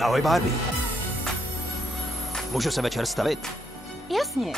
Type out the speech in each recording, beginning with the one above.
Ahoj Barbie. Můžu se večer stavit? Jasně.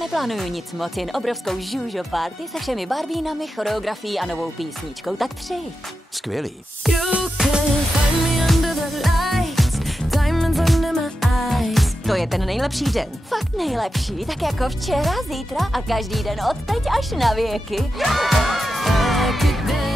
Neplánuju nic moc, jen obrovskou žužo party se všemi barbínami, choreografií a novou písničkou, tak přijď. Skvělý. You can find me under the lights, diamonds under my eyes. To je ten nejlepší den. Fakt nejlepší, tak jako včera, zítra a každý den od teď až na věky.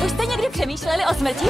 Už jste někdy přemýšleli o smrti?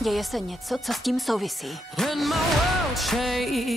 Děje se něco, co s tím souvisí.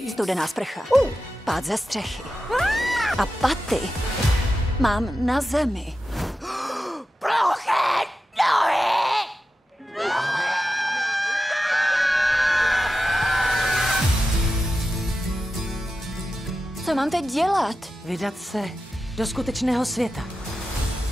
Studená sprcha. Pád ze střechy. A paty mám na zemi. Ploché nohy! Co mám teď dělat? Vydat se do skutečného světa.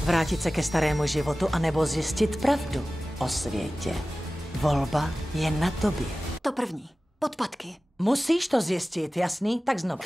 Vrátit se ke starému životu anebo zjistit pravdu o světě. Volba je na tobě. To první. Podpatky. Musíš to zjistit, jasný? Tak znova.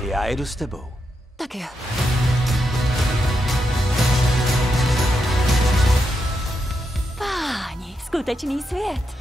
Já jedu s tebou. Tak jo. Páni, skutečný svět.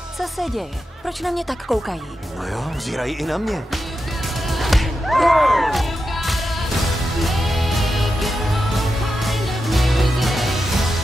Co se děje? Proč na mě tak koukají? No jo, zírají i na mě.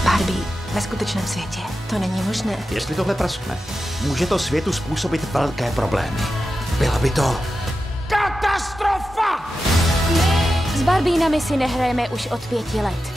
Barbie, ve skutečném světě to není možné. Jestli tohle praskne, může to světu způsobit velké problémy. Byla by to katastrofa! S Barbínami si nehrajeme už od pěti let.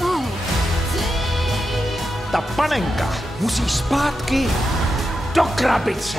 Ta panenka musí zpátky do krabice.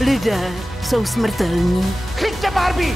Lidé jsou smrtelní. Chyťte Barbie!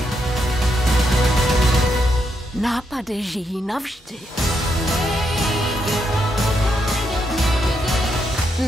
Nápady žijí navždy.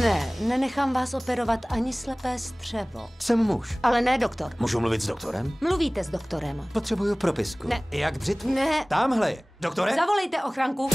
Ne, nenechám vás operovat ani slepé střevo. Jsem muž. Ale ne doktor. Můžu mluvit s doktorem? Mluvíte s doktorem. Potřebuju propisku. Ne. Jak břitvu? Ne. Tamhle je. Doktore? Zavolejte ochranku.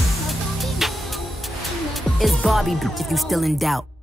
It's Barbie if you still in doubt.